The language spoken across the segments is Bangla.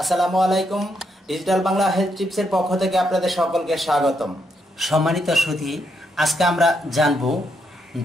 আসসালামু আলাইকুম। ডিজিটাল বাংলা হেলথ টিপসের পক্ষ থেকে আপনাদের সকলকে স্বাগতম। সম্মানিত সুধী আজকে আমরা জানব,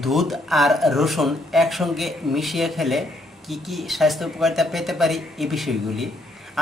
দুধ আর রসুন একসঙ্গে মিশিয়ে খেলে কি কি স্বাস্থ্য উপকারিতা পেতে পারি এই বিষয়গুলি।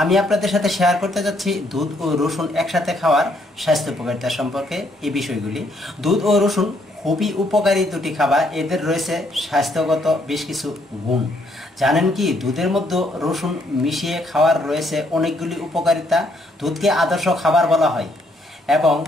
আমি আপনাদের সাথে শেয়ার করতে যাচ্ছি দুধ ও রসুন একসাথে খাওয়ার স্বাস্থ্য উপকারিতা সম্পর্কে এই বিষয়গুলি। দুধ ও রসুন খুবই উপকারী দুটি খাবার এদের রয়েছে স্বাস্থ্যগত বেশ কিছু গুণ। জানেন কি, দুধের মধ্যে রসুন মিশিয়ে খাওয়ার রয়েছে অনেকগুলি উপকারিতা। দুধকে আদর্শ খাবার বলা হয়। এবং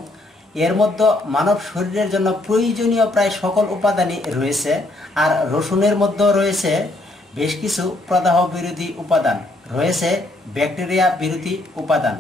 এর মধ্যে মানব শরীরের জন্য প্রয়োজনীয় প্রায় সকল উপাদানই রয়েছে। আর রসুনের মধ্যেও রয়েছে বেশ কিছু প্রদাহ বিরোধী উপাদান। রয়েছে ব্যাকটেরিয়া বিরোধী উপাদান।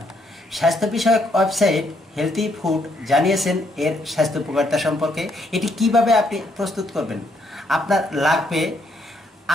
স্বাস্থ্য বিষয়ক ওয়েবসাইট হেলথি ফুড জানিয়েছেন এর স্বাস্থ্য উপকারিতা সম্পর্কে। এটি কীভাবে আপনি প্রস্তুত করবেন? আপনার লাগবে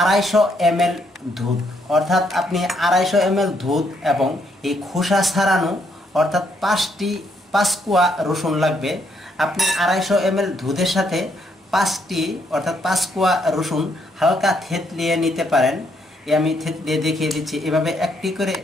আড়াইশো এম দুধ। অর্থাৎ আপনি আড়াইশো এম দুধ এবং এই খোসা ছাড়ানো, অর্থাৎ পাঁচটি, পাঁচ কুয়া রসুন লাগবে। আপনি আড়াইশো এম দুধের সাথে পাঁচটি, অর্থাৎ পাঁচ কুয়া রসুন হালকা থেতলিয়ে নিতে পারেন। আমি থেতলিয়ে দেখিয়ে দিচ্ছি। এভাবে একটি করে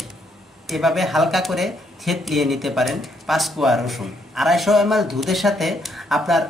এভাবে হালকা করে থেতলিয়ে নিতে পারেন পাঁচ কুয়া রসুন। আড়াইশো এম দুধের সাথে আপনার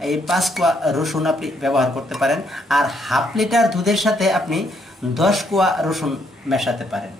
এই পাঁচ কুয়া রসুন আপনি ব্যবহার করতে পারেন। আর হাফ লিটার দুধের সাথে আপনি দশ কুয়া রসুন মেশাতে পারেন।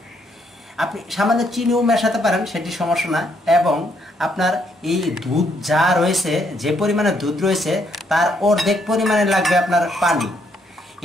আপনি সামান্য চিনিও মেশাতে পারেন, সেটি সমস্যা না। এবং আপনার এই দুধ যা রয়েছে, যে পরিমাণে দুধ রয়েছে, তার অর্ধেক পরিমাণে লাগবে আপনার পানি।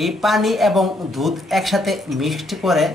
এই পানি এবং দুধ একসাথে মিক্সড করে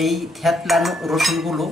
এই থেতলানো রসুনগুলো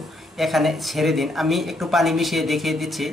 এখানে ছেড়ে দিন। আমি একটু পানি মিশিয়ে দেখিয়ে দিচ্ছি।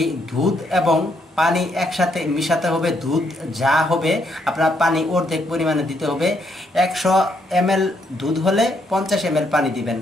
এই দুধ এবং পানি একসাথে মিশাতে হবে। দুধ যা হবে আপনার পানি অর্ধেক পরিমাণে দিতে হবে। একশো এমএল দুধ হলে পঞ্চাশ এমএল পানি দিবেন।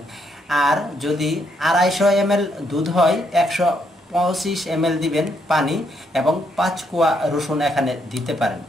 আর যদি আড়াইশো এমএল দুধ হয়, একশো পঁচিশ এমএল দিবেন পানি এবং পাঁচ কুয়া রসুন এখানে দিতে পারেন।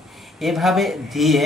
এভাবে দিয়ে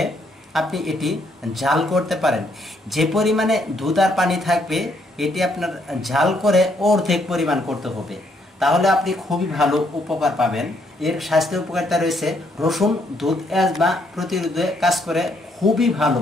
আপনি এটি জাল করতে পারেন। যে পরিমাণে দুধ আর পানি থাকবে, এটি আপনার জাল করে অর্ধেক পরিমাণ করতে হবে। তাহলে আপনি খুবই ভালো উপকার পাবেন। এর স্বাস্থ্য উপকারিতা রয়েছে রসুন, দুধ অ্যাজমা প্রতিরোধে কাজ করে খুবই ভালো।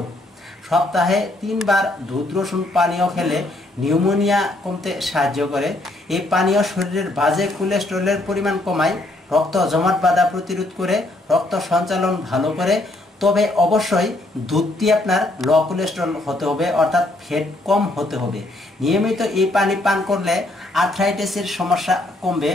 সপ্তাহে তিনবার দুধ, রসুন পানীয় খেলে নিউমোনিয়া কমতে সাহায্য করে। এই পানীয় শরীরের বাজে কোলেস্ট্রলের পরিমাণ কমায়। রক্ত জমাট বাঁধা প্রতিরোধ করে, রক্ত সঞ্চালন ভালো করে তবে অবশ্যই দুধটি আপনার লো কোলেস্ট্রল হতে হবে, অর্থাৎ ফ্যাট কম হতে হবে। নিয়মিত এই পানি পান করলে আর্থ্রাইটিসের সমস্যা কমবে।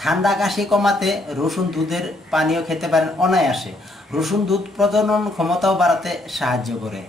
ঠান্ডা কাশি কমাতে রসুন দুধের পানীয় খেতে পারেন অনায়াসে। রসুন দুধ প্রজনন ক্ষমতাও বাড়াতে সাহায্য করে।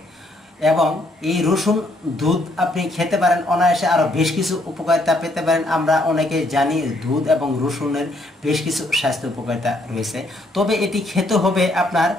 এবং এই রসুন দুধ আপনি খেতে পারেন, অনায়াসে আরও বেশ কিছু উপকারিতা পেতে পারেন। আমরা অনেকে জানি দুধ এবং রসুনের বেশ কিছু স্বাস্থ্য উপকারিতা রয়েছে। তবে এটি খেতে হবে আপনার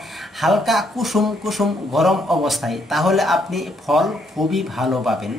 হালকা কুসুম কুসুম গরম অবস্থায়। তাহলে আপনি ফল খুবই ভালো পাবেন।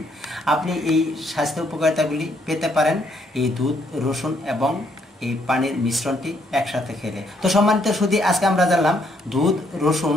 আপনি এই স্বাস্থ্য উপকারিতাগুলি পেতে পারেন। এই দুধ, রসুন এবং এই পানির মিশ্রণটি একসাথে খেলে। তো সম্মানিত শুধু আজকে আমরা জানলাম দুধ, রসুন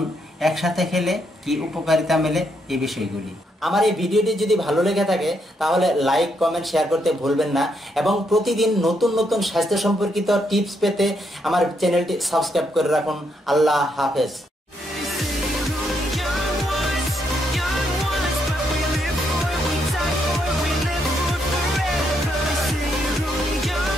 একসাথে খেলে কি উপকারিতা মেলে এই বিষয়গুলি। আমার এই ভিডিওটি যদি ভালো লেগে থাকে, তাহলে লাইক, কমেন্ট, শেয়ার করতে ভুলবেন না এবং প্রতিদিন নতুন নতুন স্বাস্থ্য সম্পর্কিত টিপস পেতে আমার চ্যানেলটি সাবস্ক্রাইব করে রাখুন। আল্লাহ হাফেজ।